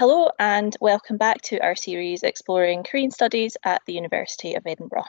Hello and welcome back to our series exploring Korean Studies at the University of Edinburgh,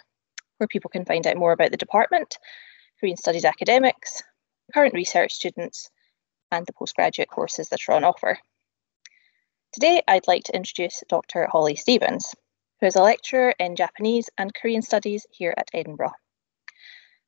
where people can find out more about the department, Korean Studies academics, current research students, and the postgraduate courses that are on offer. Today, I'd like to introduce Dr. Holly Stephens, who is a lecturer in Japanese and Korean Studies here at Edinburgh.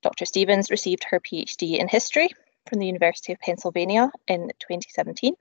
Dr. Stephens received her PhD in history from the University of Pennsylvania in 2017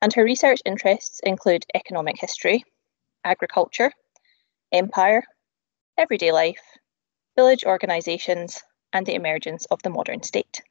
and her research interests include economic history, agriculture, empire, everyday life, village organisations, and the emergence of the modern state.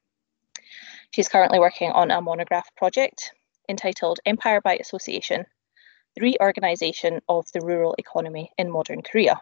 She's currently working on a monograph project entitled Empire by Association, the Reorganisation of the Rural Economy in Modern Korea,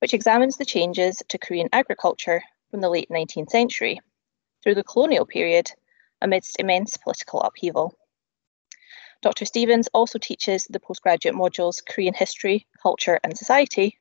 which examines the changes to Korean agriculture from the late 19th century through the colonial period amidst immense political upheaval. Dr. Stephens also teaches the postgraduate modules Korean History, Culture and Society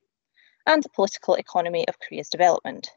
and the Political Economy of Korea's Development,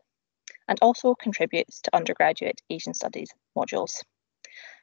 and also contributes to undergraduate Asian Studies modules.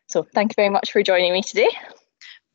So thank you very much for joining me today.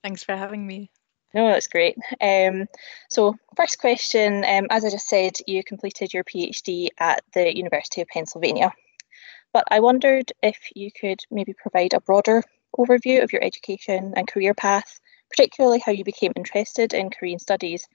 Thanks for having me. No, that's great. Um, so first question, um, as I just said, you completed your PhD at the University of Pennsylvania. But I wondered if you could maybe provide a broader overview of your education and career path, particularly how you became interested in Korean studies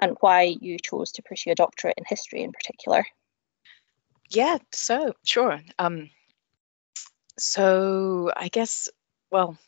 and why you chose to pursue a doctorate in history in particular. Yeah, so sure. Um, so I guess, well,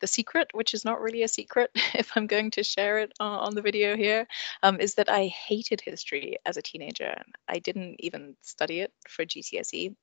the secret, which is not really a secret if I'm going to share it on, on the video here, um, is that I hated history as a teenager. I didn't even study it for GCSE.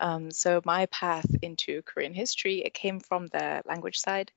Um, so my path into Korean history, it came from the language side.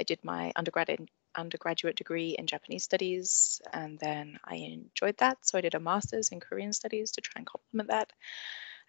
I did my undergraduate undergraduate degree in Japanese studies, and then I enjoyed that. So I did a master's in Korean studies to try and complement that.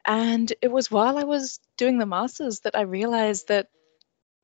And it was while I was doing the master's that I realized that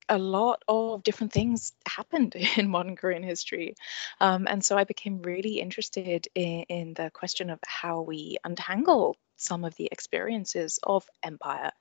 a lot of different things happened in modern Korean history. Um, and so I became really interested in, in, the question of how we untangle some of the experiences of empire,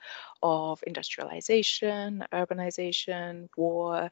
of industrialization, urbanization, war,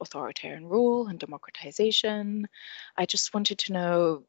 authoritarian rule, and democratization. I just wanted to know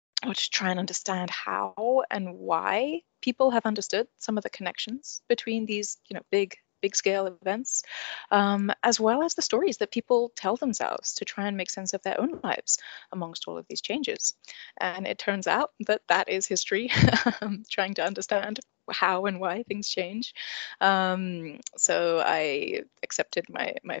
or to try and understand how and why people have understood some of the connections between these you know big big scale events, um, as well as the stories that people tell themselves to try and make sense of their own lives amongst all of these changes. And it turns out that that is history, um, trying to understand how and why things change. Um, so I accepted my my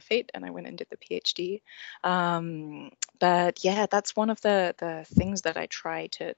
fate and I went and did the PhD. Um, but yeah, that's one of the the things that I try to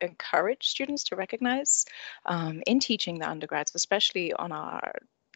encourage students to recognize um, in teaching the undergrads, especially on our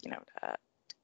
you know, uh,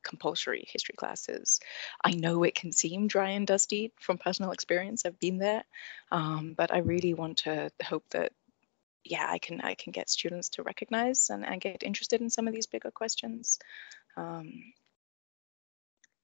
compulsory history classes. I know it can seem dry and dusty from personal experience. I've been there, um, but I really want to hope that, yeah, I can I can get students to recognize and, and get interested in some of these bigger questions. Um,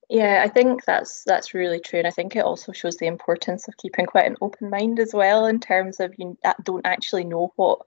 yeah, I think that's that's really true, and I think it also shows the importance of keeping quite an open mind as well in terms of you don't actually know what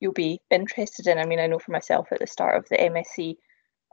you'll be interested in. I mean, I know for myself at the start of the MSc,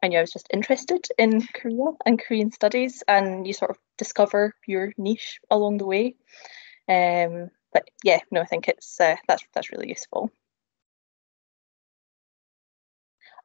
I knew I was just interested in Korea and Korean studies, and you sort of discover your niche along the way. Um, but yeah, no, I think it's uh, that's that's really useful.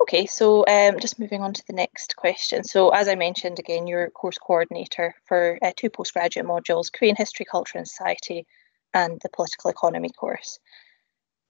Okay, so um, just moving on to the next question. So as I mentioned again, you're course coordinator for uh, two postgraduate modules, Korean History, Culture and Society and the Political Economy course.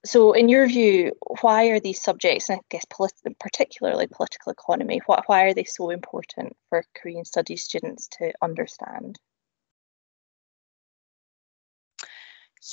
So, in your view, why are these subjects, and I guess polit- particularly political economy, why, why are they so important for Korean studies students to understand?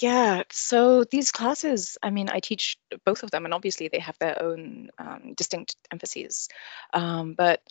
Yeah, so these classes, I mean, I teach both of them, and obviously they have their own um, distinct emphases. Um, but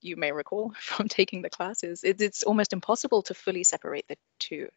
you may recall from taking the classes, it, it's almost impossible to fully separate the two.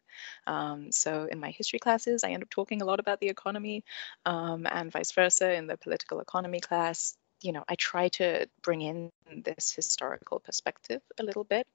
Um, so in my history classes, I end up talking a lot about the economy, um, and vice versa in the political economy class. You know, I try to bring in this historical perspective a little bit.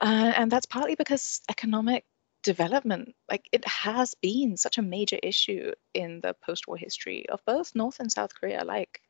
Uh, and that's partly because economic development like it has been such a major issue in the post-war history of both north and south korea alike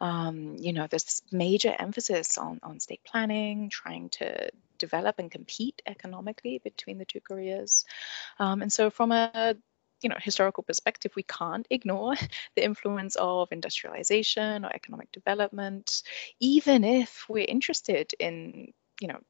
um, you know there's this major emphasis on, on state planning trying to develop and compete economically between the two Koreas. Um, and so, from a you know historical perspective, we can't ignore the influence of industrialization or economic development, even if we're interested in you know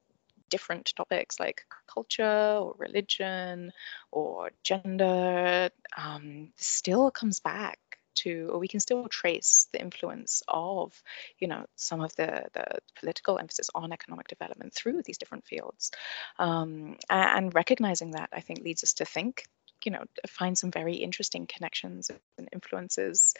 different topics like culture or religion or gender um, still comes back to or we can still trace the influence of you know some of the, the political emphasis on economic development through these different fields. Um, and recognizing that i think leads us to think you know find some very interesting connections and influences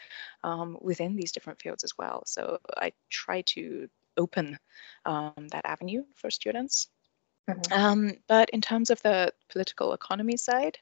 um, within these different fields as well. So i try to open um, that avenue for students mm-hmm. um, but in terms of the political economy side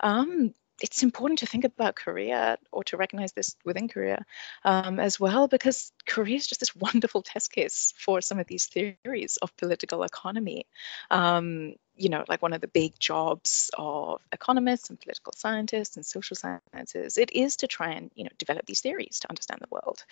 um, it's important to think about Korea or to recognize this within Korea um, as well, because Korea is just this wonderful test case for some of these theories of political economy. Um, you know, like one of the big jobs of economists and political scientists and social sciences, it is to try and, you know, develop these theories to understand the world.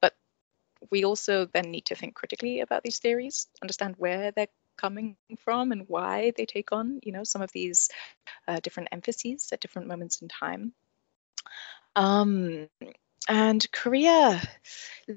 But we also then need to think critically about these theories, understand where they're coming from and why they take on, you know, some of these uh, different emphases at different moments in time. Um, and Korea,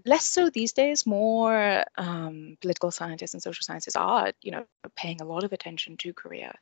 less so these days, more um, political scientists and social scientists are, you know, paying a lot of attention to Korea.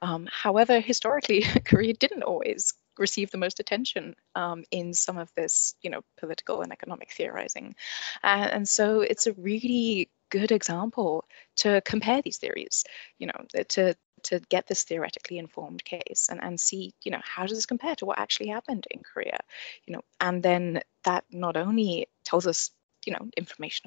Um, however, historically, Korea didn't always receive the most attention um, in some of this, you know, political and economic theorizing. And, so it's a really good example to compare these theories, you know, to to get this theoretically informed case and, and see, you know, how does this compare to what actually happened in Korea? You know, and then that not only tells us, you know, information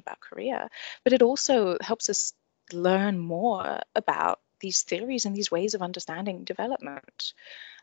about Korea, but it also helps us learn more about these theories and these ways of understanding development.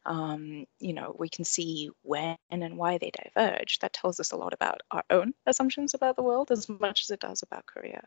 Um, you know, we can see when and why they diverge. That tells us a lot about our own assumptions about the world as much as it does about Korea.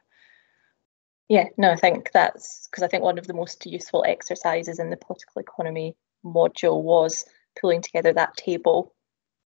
Yeah, no, I think that's because I think one of the most useful exercises in the political economy module was pulling together that table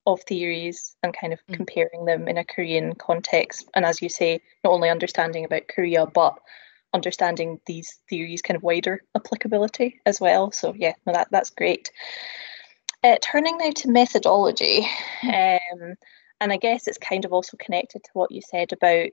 of theories and kind of mm. comparing them in a Korean context. And as you say, not only understanding about Korea, but understanding these theories kind of wider applicability as well. So yeah, no, that that's great. Uh, turning now to methodology, um, and I guess it's kind of also connected to what you said about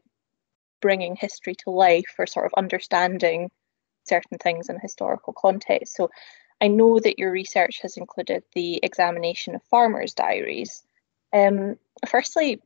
bringing history to life or sort of understanding certain things in historical context. So I know that your research has included the examination of farmers' diaries. Um, firstly,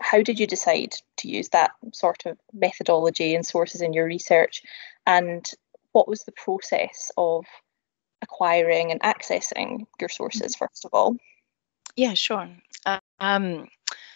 how did you decide to use that sort of methodology and sources in your research? And what was the process of acquiring and accessing your sources, first of all? Yeah, sure. Um,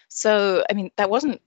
so, I mean, that wasn't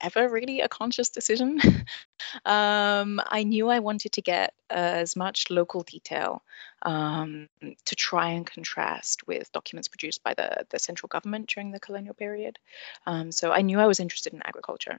ever really a conscious decision. um, I knew I wanted to get as much local detail um, to try and contrast with documents produced by the, the central government during the colonial period. Um, so I knew I was interested in agriculture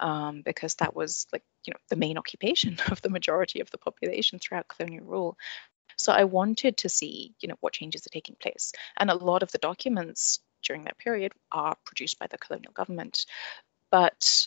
um, because that was like, you know, the main occupation of the majority of the population throughout colonial rule. So I wanted to see, you know, what changes are taking place. And a lot of the documents during that period are produced by the colonial government but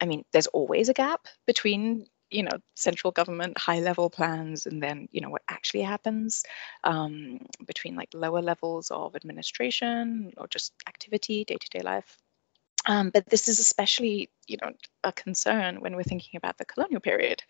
I mean, there's always a gap between you know central government high level plans and then you know what actually happens um, between like lower levels of administration or just activity day-to-day life. Um, but this is especially you know a concern when we're thinking about the colonial period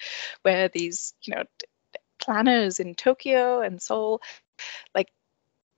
where these you know planners in tokyo and seoul like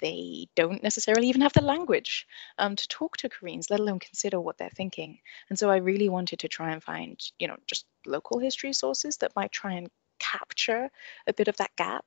they don't necessarily even have the language um, to talk to Koreans, let alone consider what they're thinking. And so I really wanted to try and find, you know, just local history sources that might try and capture a bit of that gap.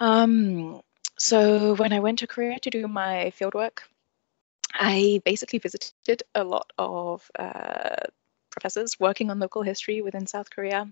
Um, so when I went to Korea to do my fieldwork, I basically visited a lot of uh, professors working on local history within South Korea.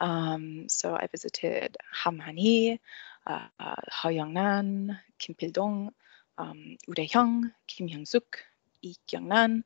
Um, so I visited Hamhani, uh, Ha Young-nan, Kim Pil-dong, um, Kim Hyun-suk, Lee Kyung-nan.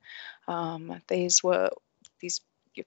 Um, these were these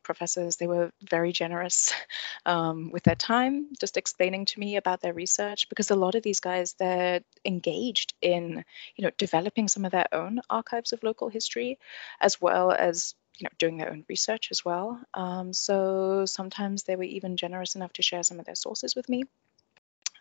professors, they were very generous um, with their time, just explaining to me about their research because a lot of these guys, they're engaged in, you know, developing some of their own archives of local history, as well as you know doing their own research as well um, so sometimes they were even generous enough to share some of their sources with me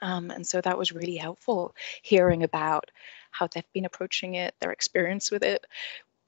um, and so that was really helpful hearing about how they've been approaching it their experience with it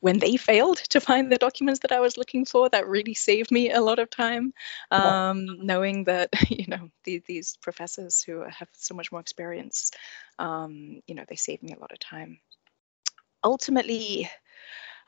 when they failed to find the documents that I was looking for, that really saved me a lot of time. Um, knowing that you know the, these professors who have so much more experience, um, you know, they saved me a lot of time. Ultimately,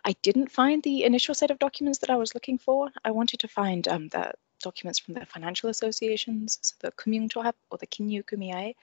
I didn't find the initial set of documents that I was looking for. I wanted to find um, the documents from the financial associations, so the Kumyungtohap or the Kinyu Kumiai.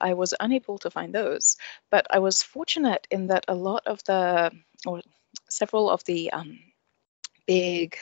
I was unable to find those, but I was fortunate in that a lot of the, or several of the um, big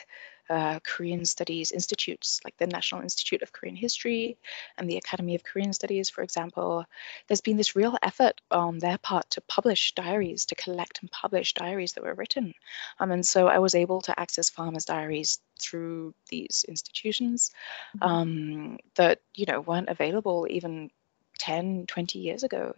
uh, Korean Studies institutes, like the National Institute of Korean History and the Academy of Korean Studies, for example, there's been this real effort on their part to publish diaries, to collect and publish diaries that were written. Um, and so I was able to access farmers' diaries through these institutions mm-hmm. um, that, you know, weren't available even 10, 20 years ago.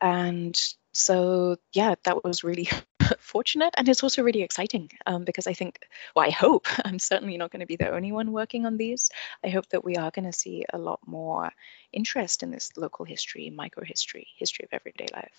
And so, yeah, that was really fortunate and it's also really exciting um, because I think, well, I hope I'm certainly not going to be the only one working on these. I hope that we are going to see a lot more interest in this local history, microhistory, history of everyday life.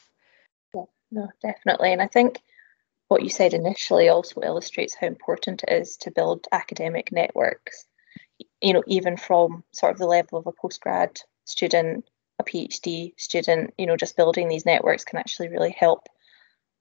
Yeah, no, definitely. And I think what you said initially also illustrates how important it is to build academic networks, you know, even from sort of the level of a postgrad student, a PhD student, you know, just building these networks can actually really help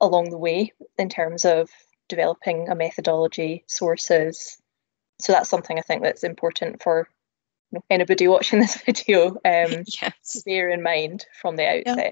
along the way in terms of developing a methodology, sources. So that's something I think that's important for you know, anybody watching this video um, yes. to bear in mind from the outset. Yeah.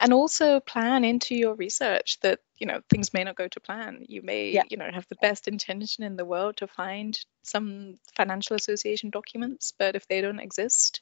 And also plan into your research that you know things may not go to plan. You may yeah. you know have the best intention in the world to find some financial association documents, but if they don't exist,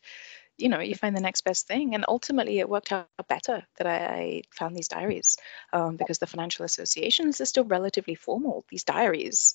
you know you find the next best thing and ultimately it worked out better that i, I found these diaries um, because the financial associations are still relatively formal. These diaries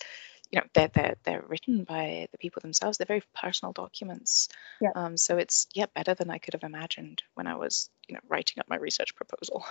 you know they're, they're they're written by the people themselves. They're very personal documents. Yeah. Um, so it's yeah better than i could have imagined when i was you know writing up my research proposal.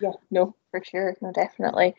Yeah no for sure. No definitely.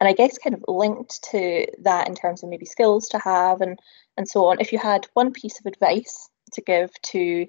And i guess kind of linked to that in terms of maybe skills to have and and so on if you had one piece of advice to give to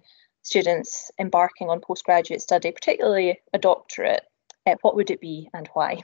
students embarking on postgraduate study, particularly a doctorate, uh, what would it be and why?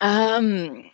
Um,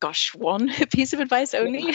gosh, one piece of advice only.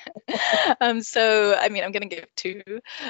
um, so, I mean, I'm going to give two.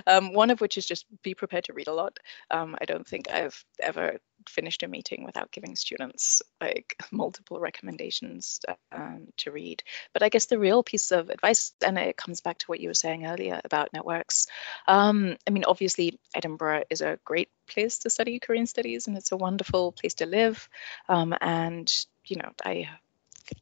Um, one of which is just be prepared to read a lot. Um, I don't think I've ever finished a meeting without giving students like multiple recommendations um, to read. But I guess the real piece of advice, and it comes back to what you were saying earlier about networks. Um, I mean, obviously, Edinburgh is a great place to study Korean studies, and it's a wonderful place to live. Um, and you know, I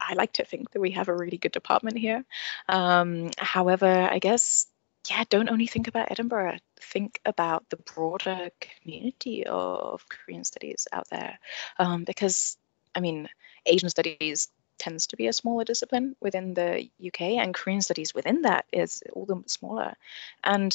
I like to think that we have a really good department here. Um, however, I guess, yeah, don't only think about Edinburgh. Think about the broader community of Korean studies out there. Um, because, I mean, Asian studies tends to be a smaller discipline within the UK, and Korean studies within that is all the smaller. And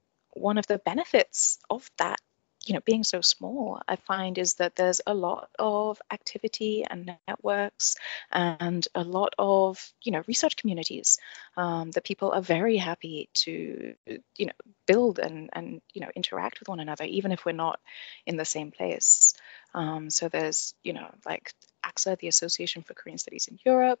one of the benefits of that you know being so small i find is that there's a lot of activity and networks and a lot of you know research communities um, that people are very happy to you know build and and you know interact with one another even if we're not in the same place. Um, so there's you know like AKSE, the Association for Korean Studies in Europe.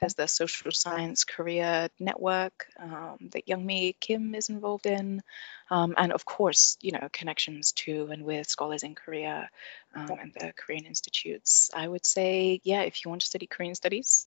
There's the Social Science Korea Network um, that Youngmi Kim is involved in. Um, and of course, you know, connections to and with scholars in Korea um, and the Korean institutes. I would say, yeah, if you want to study Korean studies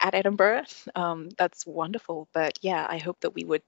at Edinburgh, um, that's wonderful. But yeah, I hope that we would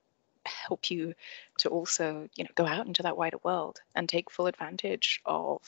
help you to also, you know, go out into that wider world and take full advantage of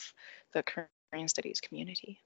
the Korean studies community.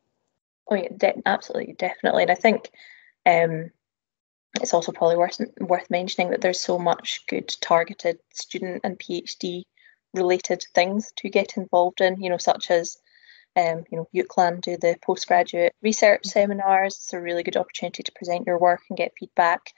Oh yeah, de- absolutely, definitely. And I think um, it's also probably worth worth mentioning that there's so much good targeted student and PhD related things to get involved in. You know, such as um, you know, UCLan do the postgraduate research seminars. It's a really good opportunity to present your work and get feedback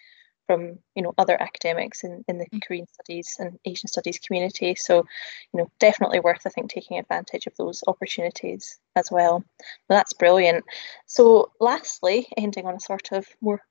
from you know other academics in, in the mm. Korean studies and Asian studies community. So, you know, definitely worth I think taking advantage of those opportunities as well. well that's brilliant. So, lastly, ending on a sort of more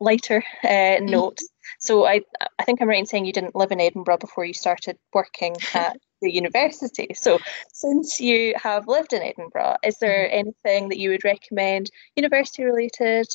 lighter uh, mm. note. So, I I think I'm right in saying you didn't live in Edinburgh before you started working at the university. So, since you have lived in Edinburgh, is there mm-hmm. anything that you would recommend university related,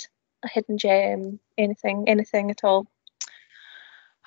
a hidden gem, anything, anything at all?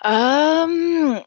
Um,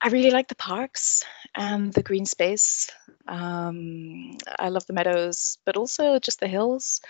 I really like the parks and the green space. Um, I love the meadows, but also just the hills.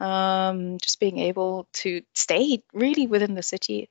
Um, just being able to stay really within the city.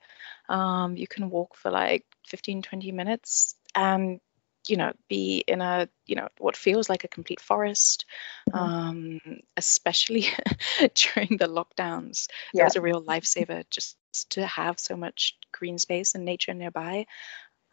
Um, you can walk for like 15, 20 minutes and you know be in a you know what feels like a complete forest mm-hmm. um, especially during the lockdowns yeah. it was a real lifesaver just to have so much green space and nature nearby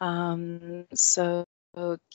um, so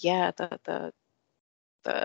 yeah the, the the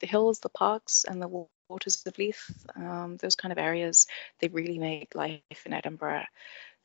the hills the parks and the waters of Leith um, those kind of areas they really make life in edinburgh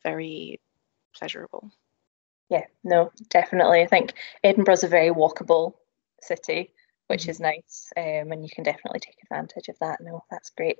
very pleasurable yeah, no, definitely. I think Edinburgh's a very walkable city, which mm-hmm. is nice, um, and you can definitely take advantage of that. No, that's great.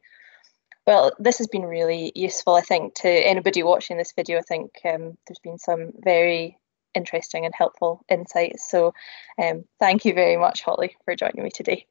Well, this has been really useful, I think, to anybody watching this video. I think um, there's been some very interesting and helpful insights. So, um, thank you very much, Holly, for joining me today.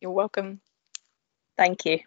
You're welcome. Thank you.